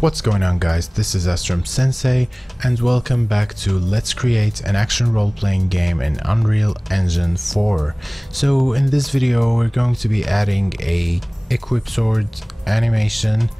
What's going on guys, this is Astrum Sensei and welcome back to Let's Create an Action Role-Playing Game in Unreal Engine 4. So in this video we're going to be adding a equip sword animation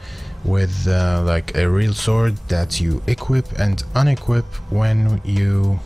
with uh, like a real sword that you equip and unequip when you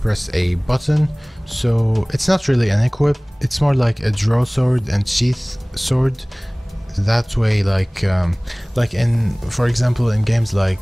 press a button. So it's not really an equip, it's more like a draw sword and sheath sword that way like um, like in for example in games like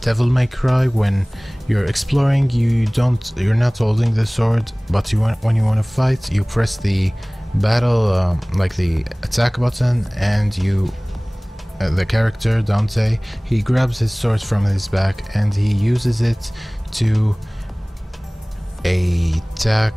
Devil May Cry when you're exploring you don't you're not holding the sword but you want when you want to fight you press the battle um, like the attack button and you uh, the character Dante he grabs his sword from his back and he uses it to attack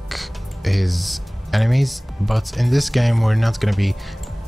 his enemies. But in this game we're not gonna be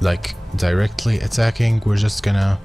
like directly attacking we're just gonna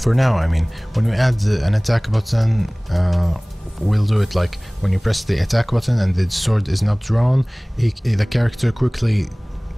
for now I mean when we add an attack button uh, we'll do it like when you press the attack button and the sword is not drawn he, the character quickly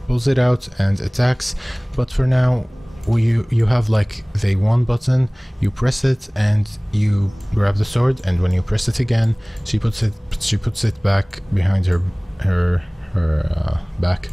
pulls it out and attacks but for now you you have like the one button you press it and you grab the sword and when you press it again she puts it she puts it back behind her her her uh, back.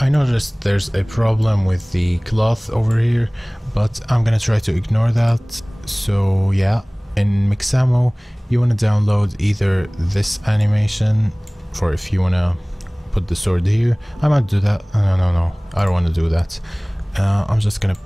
I noticed there's a problem with the cloth over here, but I'm gonna try to ignore that. So yeah, in Mixamo, you wanna download either this animation, for if you wanna put the sword here. I might do that. No, no, no, I don't wanna do that. Uh, I'm just gonna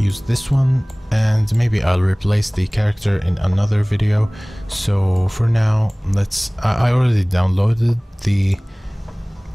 use this one and maybe I'll replace the character in another video so for now let's I, I already downloaded the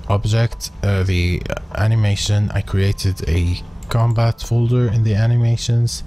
object, uh, the animation, I created a combat folder in the animations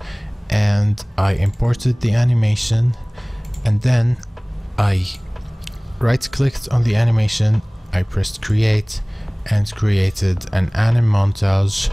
and I imported the animation and then I right clicked on the animation, I pressed create and created an anim montage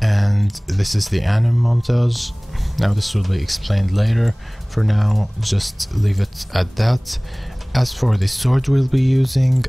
and this is the anim montage. Now this will be explained later. For now, just leave it at that. As for the sword we'll be using,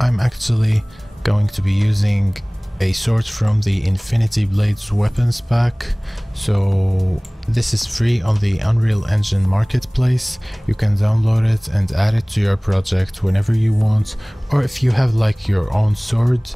I'm actually going to be using a sword from the Infinity Blades weapons pack. So this is free on the Unreal Engine marketplace. You can download it and add it to your project whenever you want. Or if you have like your own sword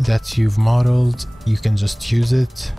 that you've modeled you can just use it.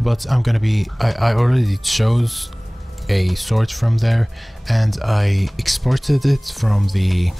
But I'm gonna be I, I already chose a sword from there and I exported it from the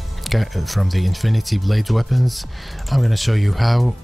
from the Infinity Blade weapons. I'm gonna show you how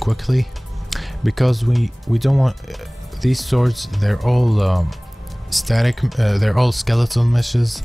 quickly because we we don't want uh, these swords they're all um, static uh, they're all skeletal meshes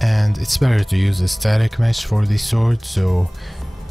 and it's better to use a static mesh for these swords so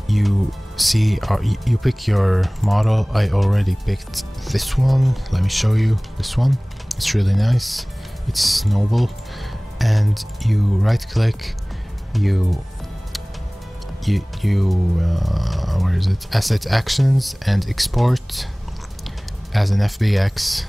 you see uh, you pick your model. I already picked this one. Let me show you this one. It's really nice. It's noble. And you right click you you, you uh, where is it? Asset actions and export as an FBX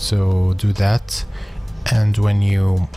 so do that. And when you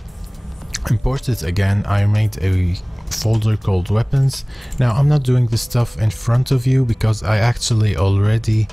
import it again I made a folder called weapons. Now I'm not doing this stuff in front of you because I actually already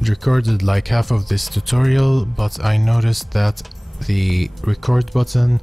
recorded like half of this tutorial but I noticed that the record button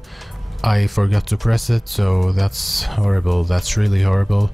I forgot to press it, so that's horrible. That's really horrible.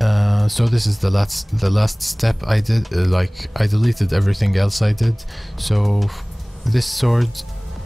Uh, so this is the last the last step I did. Uh, like I deleted everything else I did. So this sword,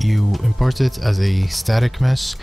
you import it as a static mesh,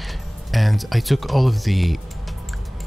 and I took all of the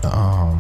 um,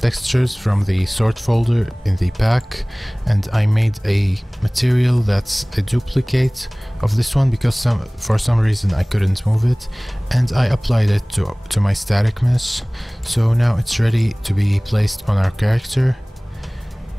textures from the sword folder in the pack and I made a material that's a duplicate of this one because some for some reason I couldn't move it and I applied it to, to my static mesh. So now it's ready to be placed on our character.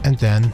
And then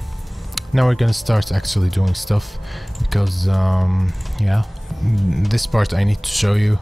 now we're gonna start actually doing stuff because um, yeah this part I need to show you.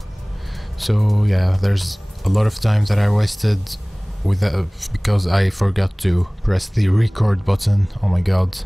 So yeah there's a lot of time that I wasted with that because I forgot to press the record button oh my god.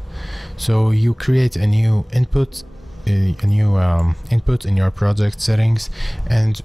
So you create a new input a, new um, input in your project settings and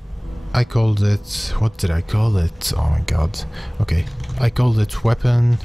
I called it what did I call it? Oh my god. Okay I called it weapon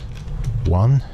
1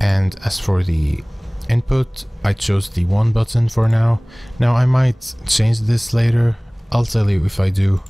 and as for the input I chose the 1 button for now. Now I might change this later, I'll tell you if I do.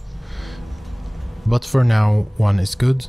But for now 1 is good.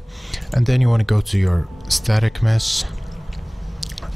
And then you want to go to your static mesh,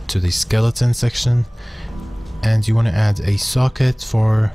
to the skeleton section, and you want to add a socket for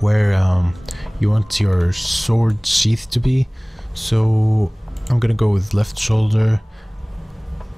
where um, you want your sword sheath to be. So I'm gonna go with left shoulder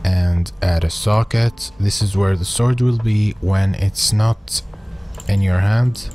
and add a socket. This is where the sword will be when it's not in your hand.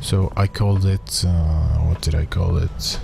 So I called it, uh, what did I call it?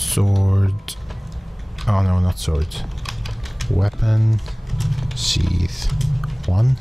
Sword, oh no, not sword. Weapon, sheath, one.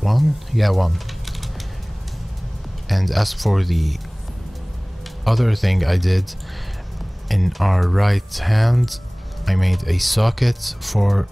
One? Yeah, one. And as for the other thing I did, in our right hand I made a socket for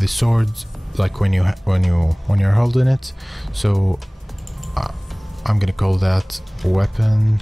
the sword like when you when you when you're holding it so uh, I'm gonna call that weapon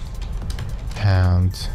hand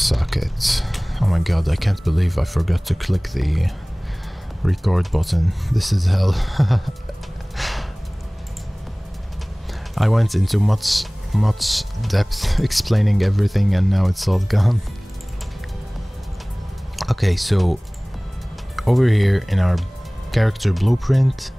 socket oh my god I can't believe I forgot to click the record button. This is hell. I went into much much depth explaining everything and now it's all gone. Okay so over here in our character blueprint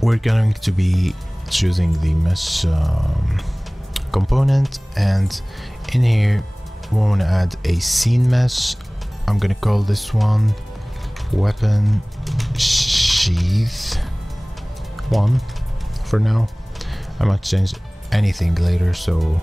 we're going to be choosing the mesh um, component and in here want to add a scene mesh. I'm gonna call this one weapon sheath. One for now. I might change anything later so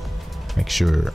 make sure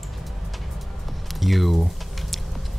you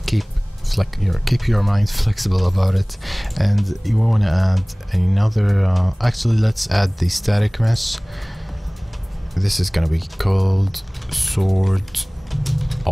keep your keep your mind flexible about it. And you want to add another uh, actually let's add the static mesh. This is gonna be called sword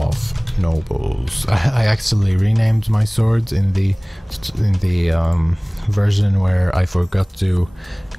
of nobles I, actually renamed my sword in the in the um, version where I forgot to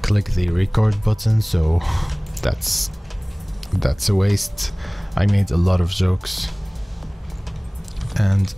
click the record button so that's that's a waste. I made a lot of jokes. And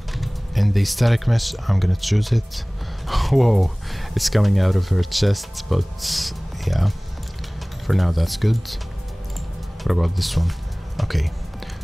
in the static mesh, I'm gonna choose it. Whoa, it's coming out of her chest, but yeah. For now, that's good. What about this one? Okay,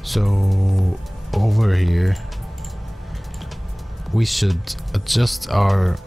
so over here, we should adjust our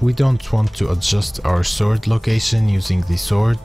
we don't want to adjust our sword location using the sword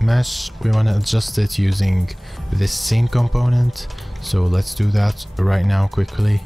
mesh. We want to adjust it using this scene component. So let's do that right now quickly.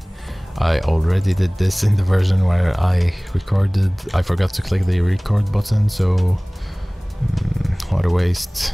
I already did this in the version where I recorded. I forgot to click the record button so mm, what a waste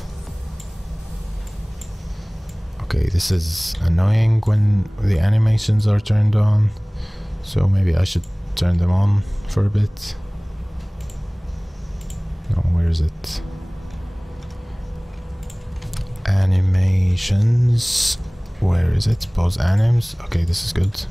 okay this is annoying when the animations are turned on so maybe I should turn them on for a bit. No where is it? Animations. Where is it? Pause anims okay this is good.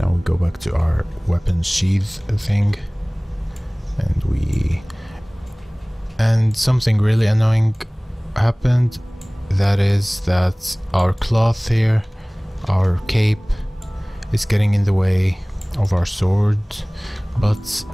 Now we go back to our weapon sheath thing. And we and something really annoying happened that is that our cloth here our cape is getting in the way of our sword. But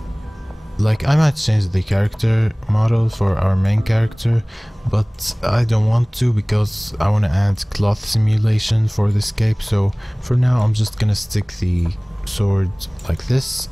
like I might change the character model for our main character but I don't want to because I want to add cloth simulation for this cape. So for now I'm just gonna stick the sword like this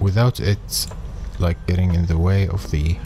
without it like getting in the way of the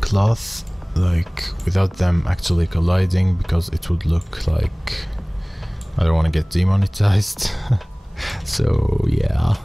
cloth like without them actually colliding because it would look like I don't want to get demonetized. So yeah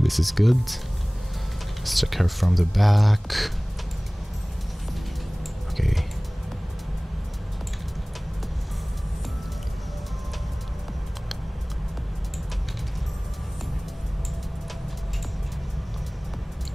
this is good. Let's check her from the back. Okay.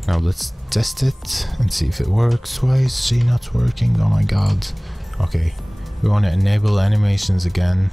Now let's test it and see if it works. Why is she not working? Oh my god. Okay, we want to enable animations again.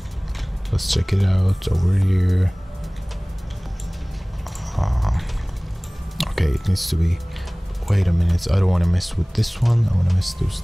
Let's check it out over here. Uh, okay, it needs to be... Wait a minute, I don't want to mess with this one. I want to mess with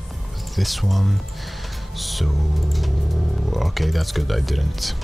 this one so okay that's good I didn't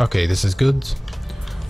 Okay, this is good.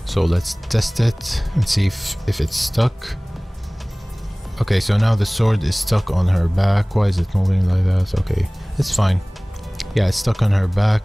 So let's test it and see if, if it's stuck. Okay, so now the sword is stuck on her back. Why is it moving like that? Okay, it's fine. Yeah, it's stuck on her back.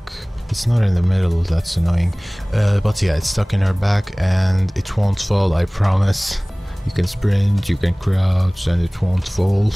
It's not in the middle, that's annoying. Uh, but yeah, it's stuck in her back and it won't fall, I promise. You can sprint, you can crouch and it won't fall.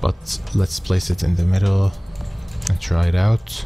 But let's place it in the middle and try it out.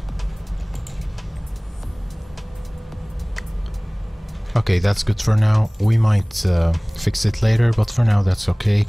Okay, that's good for now. We might uh, fix it later, but for now that's okay.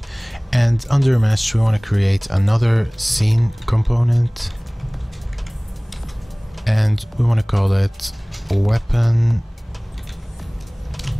And under mesh, we want to create another scene component. And we want to call it weapon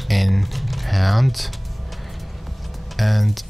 in hand. And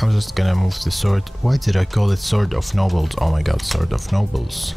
I'm just gonna move the sword. Why did I call it Sword of Nobles? Oh my god, Sword of Nobles.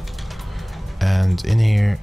And in here,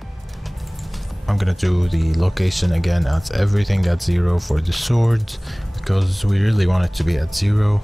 I'm gonna do the location again at everything at zero for the sword because we really want it to be at zero.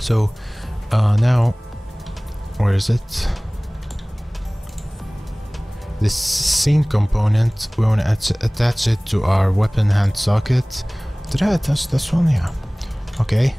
So uh, now where is it? This scene component we want to attach it to our weapon hand socket. Did I attach this one? Yeah. Okay.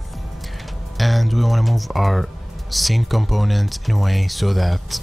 And we want to move our scene component in a way so that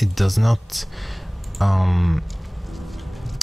it does not um,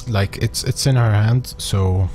like it's it's in our hand so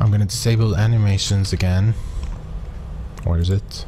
I'm gonna disable animations again. Where is it?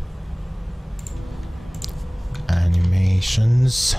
Animations.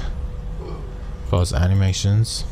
Pause animations.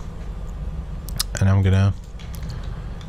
And I'm gonna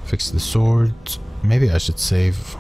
fix the sword. Maybe I should save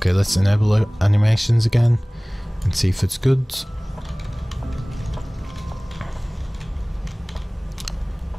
Okay, let's enable animations again and see if it's good.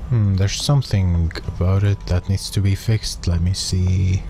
Hmm, there's something about it that needs to be fixed. Let me see.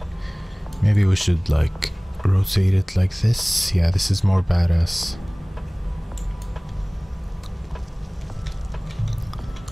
Maybe we should like rotate it like this. Yeah, this is more badass.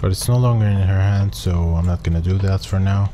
But it's no longer in her hand, so I'm not gonna do that for now.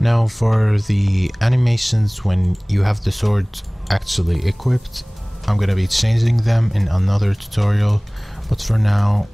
Now for the animations when you have the sword actually equipped, I'm gonna be changing them in another tutorial, but for now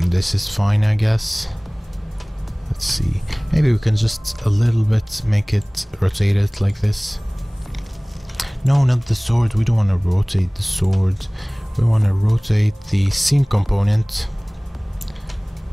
this is fine I guess. Let's see, maybe we can just a little bit make it rotate it like this. No, not the sword, we don't want to rotate the sword, we want to rotate the scene component.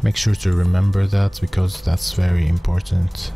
Make sure to remember that because that's very important.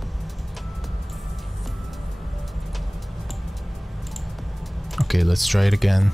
Okay, let's try it again.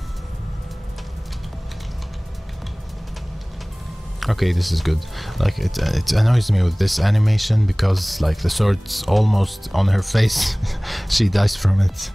Okay, this is good. Like it, uh, it annoys me with this animation because like the sword's almost on her face. she dies from it.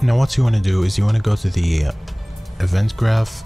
Now what you want to do is you want to go to the uh, event graph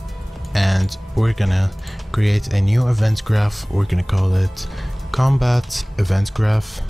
and we're gonna create a new event graph. We're gonna call it combat event graph.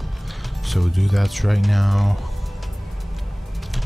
So do that right now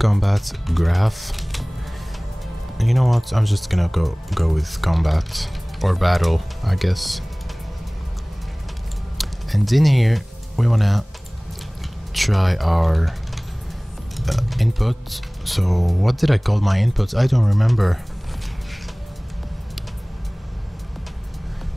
combat graph. You know what? I'm just gonna go go with combat or battle, I guess. And in here, we wanna try our uh, input. So what did I call my inputs? I don't remember.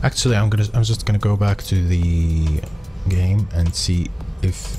Actually, I'm gonna I'm just gonna go back to the game and see if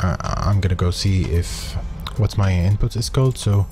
uh, I'm gonna go see if what my input is called. So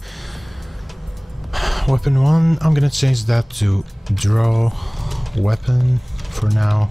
weapon one, I'm gonna change that to draw weapon for now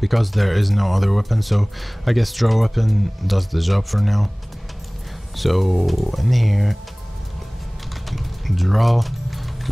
because there is no other weapon. So I guess draw weapon does the job for now. So in here, draw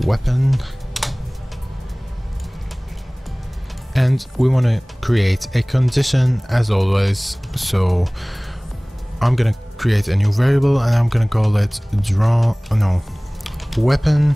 weapon and we want to create a condition as always so I'm gonna create a new variable and I'm gonna call it draw oh no weapon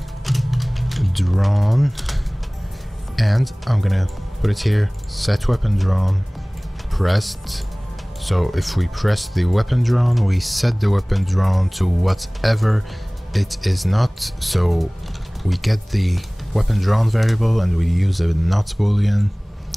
drawn and I'm gonna put it here set weapon drawn pressed. So if we press the weapon drawn we set the weapon drawn to whatever it is not. So we get the weapon drawn variable and we use a not boolean.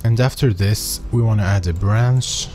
And after this we want to add a branch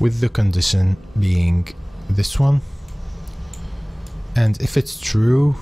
with the condition being this one. And if it's true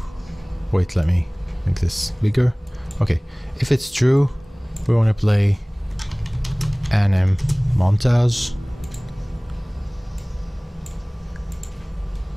wait let me make this bigger. Okay if it's true we want to play anim montage.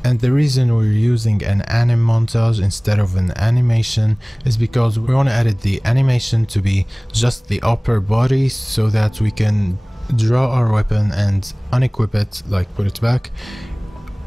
And the reason we're using an anim montage instead of an animation is because we want to edit the animation to be just the upper body so that we can draw our weapon and unequip it like put it back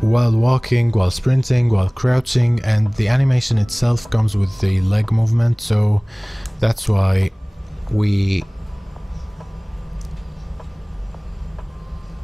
while walking, while sprinting, while crouching and the animation itself comes with the leg movement so that's why we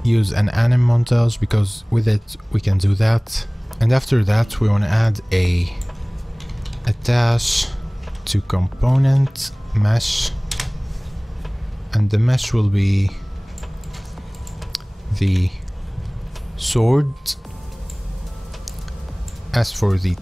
use an anim montage because with it we can do that. And after that we want to add a attach to component mesh. And the mesh will be the sword. As for the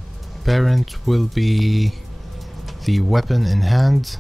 parent will be the weapon in hand.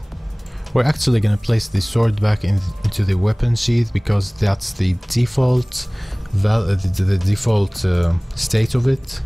We're actually gonna place the sword back in, into the weapon sheath because that's the default val uh, the, the, default uh, state of it.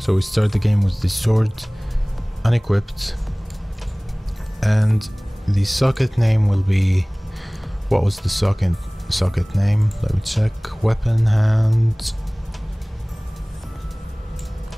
So we start the game with the sword unequipped. And the socket name will be what was the socket socket name let me check. Weapon hand.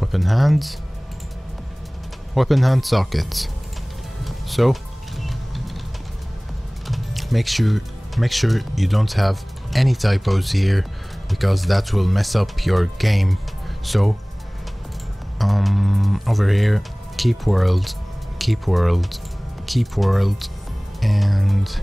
Weapon hand. Weapon hand socket. So make sure make sure you don't have any typos here because that will mess up your game. So um over here keep world keep world keep world and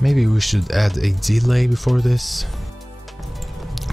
maybe we should add a delay before this?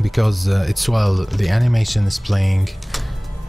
Because uh, it's while the animation is playing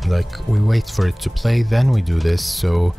like we wait for it to play then we do this so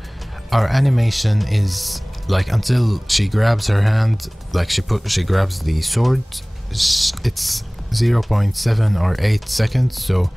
our animation is like until she grabs her hand like she put she grabs the sword it's 0.7 or 8 seconds so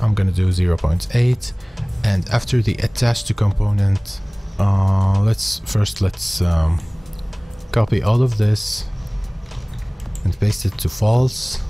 I'm gonna do 0.8 and after the attach to component uh, let's first let's um, copy all of this and paste it to false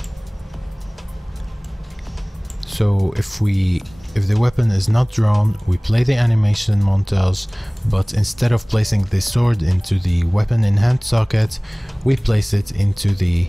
so if we if the weapon is not drawn, we play the animation montage, but instead of placing the sword into the weapon in hand socket, we place it into the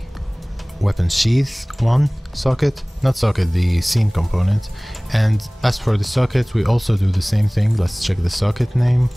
weapon sheath one socket, not socket, the scene component. And as for the socket, we also do the same thing. Let's check the socket name.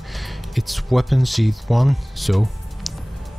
It's weapon sheath one, so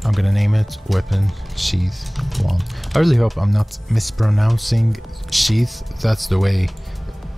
I'm gonna name it weapon sheath one. I really hope I'm not mispronouncing sheath. That's the way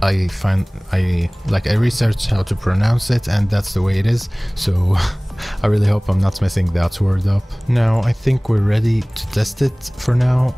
I find I like I researched how to pronounce it and that's the way it is so I really hope I'm not messing that word up. Now I think we're ready to test it for now.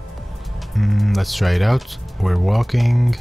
Mm, let's try it out. We're walking.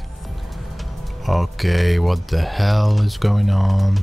Okay, what the hell is going on?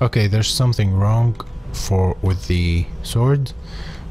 Okay, there's something wrong for with the sword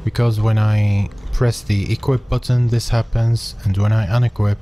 because when I press the equip button this happens and when I unequip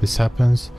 this happens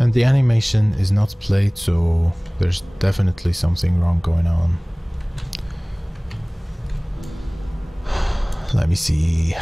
and the animation is not played so there's definitely something wrong going on. Let me see.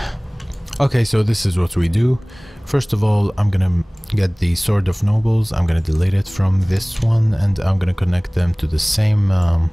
Okay, so this is what we do. First of all, I'm gonna get the Sword of Nobles, I'm gonna delete it from this one and I'm gonna connect them to the same, um,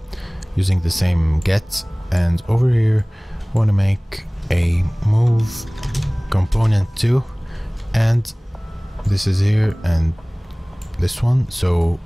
using the same get. And over here I want to make a move component to and this is here and this one. So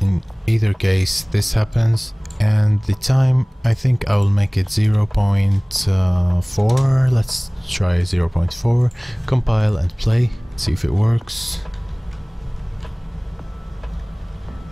in either case this happens and the time I think I will make it 0 0.4 let's try 0 0.4 compile and play see if it works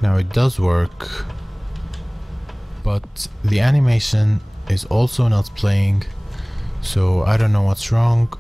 now it does work but the animation is also not playing so I don't know what's wrong.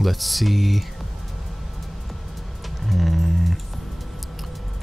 Let's see. Hmm.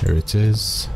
Here it is.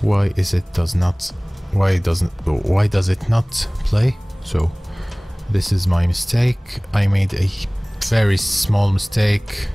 Why is it does not why doesn't why does it not play? So this is my mistake. I made a very small mistake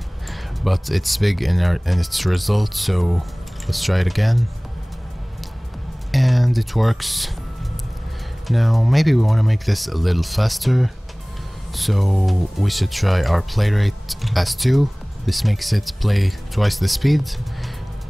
but it's big in, our, in its result so let's try it again and it works now maybe we want to make this a little faster so we should try our play rate as 2 this makes it play twice the speed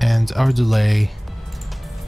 and our delay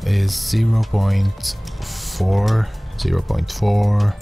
is 0 0.4 0 0.4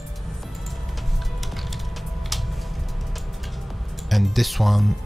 and this one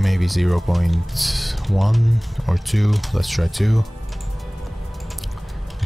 maybe 0 0.1 or 2 let's try 2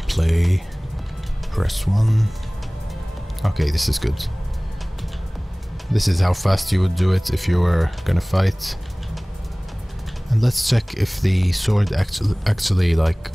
play press 1 okay this is good. This is how fast you would do it if you were gonna fight. And let's check if the sword actually actually like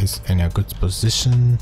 is in a good position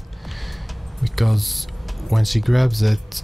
because when she grabs it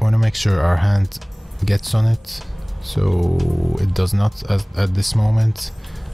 I want to make sure our hand gets on it so it does not at, at this moment.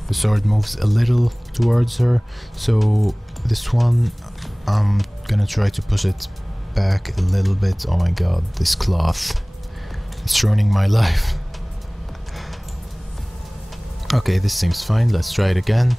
The sword moves a little towards her so this one I'm gonna try to push it back a little bit. Oh my god this cloth is ruining my life. Okay this seems fine. Let's try it again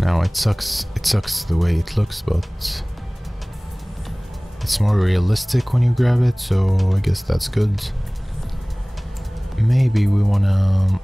now it sucks it sucks the way it looks but it's more realistic when you grab it so I guess that's good. Maybe we wanna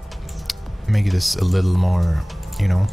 make this a little more you know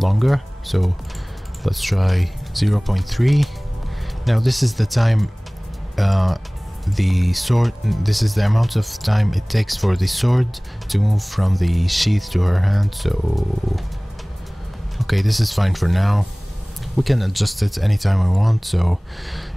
longer. So let's try 0.3 now this is the time uh, the sword this is the amount of time it takes for the sword to move from the sheath to her hand so okay this is fine for now. We can adjust it anytime we want so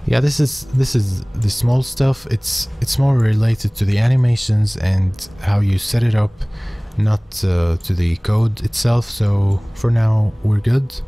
yeah this is this is the small stuff. It's it's more related to the animations and how you set it up not uh, to the code itself so for now we're good.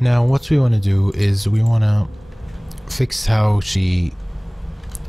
Now what we want to do is we want to fix how she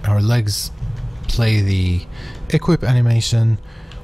her legs play the equip animation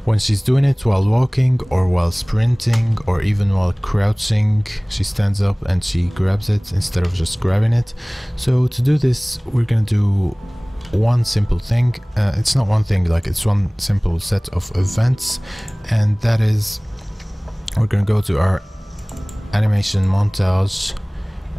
when she's doing it while walking or while sprinting or even while crouching she stands up and she grabs it instead of just grabbing it. So to do this we're gonna do one simple thing. Uh, it's not one thing like it's one simple set of events and that is we're gonna go to our animation montage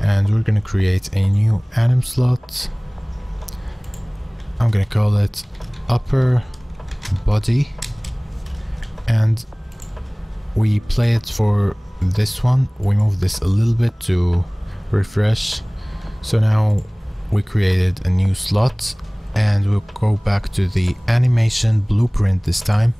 and we're gonna create a new anim slot. I'm gonna call it upper body and we play it for this one. We move this a little bit to refresh. So now we created a new slot and we'll go back to the animation blueprint this time.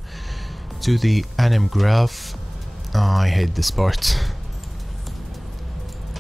To the anim graph. Oh, I hate this part.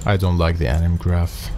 I don't like the anim graph.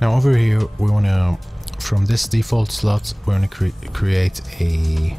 Now over here we want to from this default slot we want to cre create a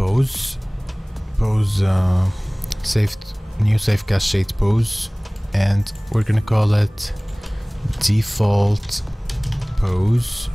pose. Pose uh, saved new save cached pose. And we're gonna call it default pose.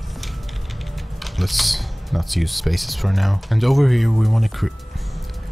Let's not use spaces for now. And over here we want to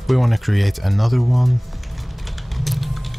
we want to create another one.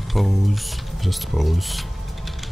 Pose just pose.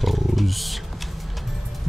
Pose.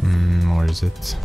Mm, where is it?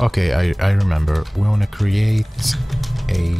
Okay I, I remember. We want to create a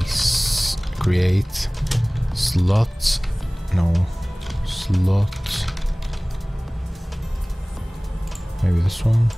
create slot no slot. Maybe this one.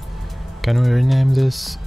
Can we rename this?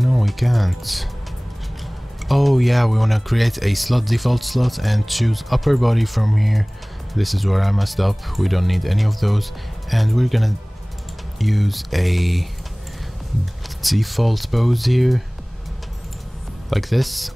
No we can't. Oh yeah we want to create a slot default slot and choose upper body from here. This is where I messed up. We don't need any of those. And we're gonna use a default pose here. Like this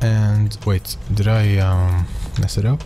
and wait, did I um, mess it up?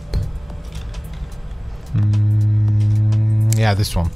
Mm, yeah, this one.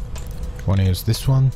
To use this one.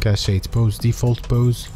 Cache 8 pose, default pose.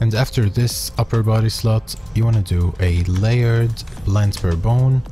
And after this upper body slot, you want to do a layered blend per bone.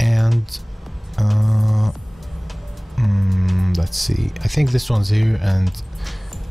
And uh, mm, let's see. I think this one's here, and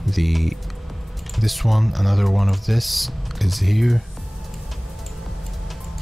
the this one, another one of this, is here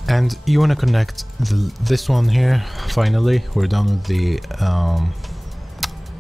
and you want to connect the, this one here finally? We're done with the um,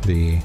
the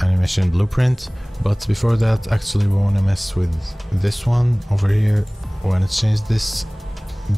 animation blueprint. But before that actually we want to mess with this one over here. We want to change this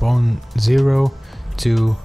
bone 0 to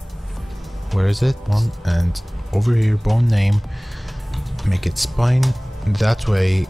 where is it? One. And over here bone name. Make it spine. That way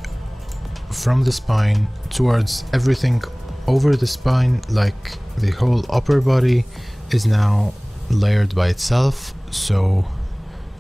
from the spine towards everything over the spine like the whole upper body is now layered by itself so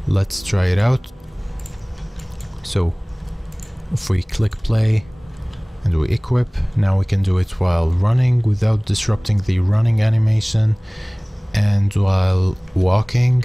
let's try it out. So if we click play and we equip now we can do it while running without disrupting the running animation and while walking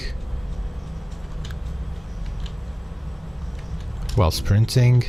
while sprinting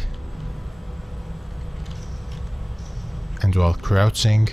and while crouching.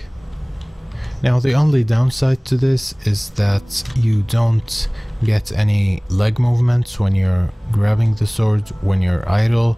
Now the only downside to this is that you don't get any leg movements when you're grabbing the sword when you're idle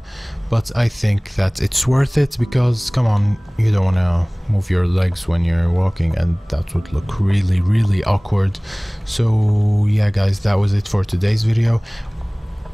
but I think that it's worth it because come on you don't want to move your legs when you're walking and that would look really really awkward. So yeah guys that was it for today's video.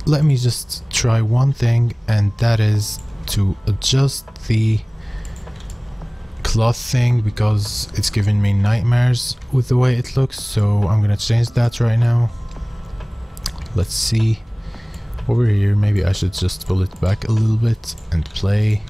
Let me just try one thing and that is to adjust the cloth thing because it's giving me nightmares with the way it looks so I'm gonna change that right now. Let's see. Over here maybe I should just pull it back a little bit and play.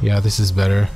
Yeah this is better.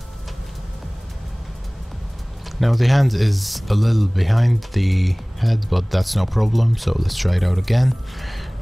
Now the hand is a little behind the head but that's no problem so let's try it out again.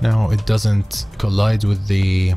Now it doesn't collide with the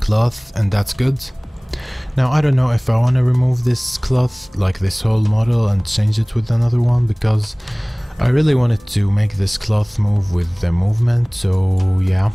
cloth and that's good now I don't know if I want to remove this cloth, like this whole model and change it with another one because I really wanted to make this cloth move with the movement, so yeah,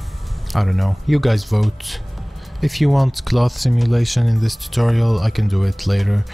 I don't know, you guys vote. If you want cloth simulation in this tutorial, I can do it later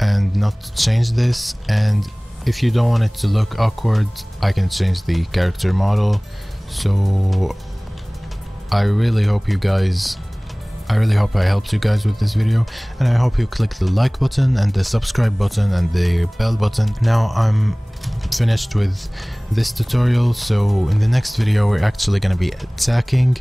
and not change this. And if you don't want it to look awkward, I can change the character model, so I really hope you guys I really hope I helped you guys with this video and I hope you click the like button and the subscribe button and the bell button. Now I'm finished with this tutorial so in the next video we're actually going to be attacking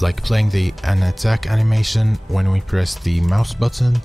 like playing the an attack animation when we press the mouse button.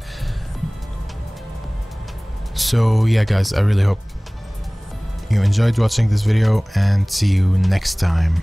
So yeah guys I really hope you enjoyed watching this video and see you next time.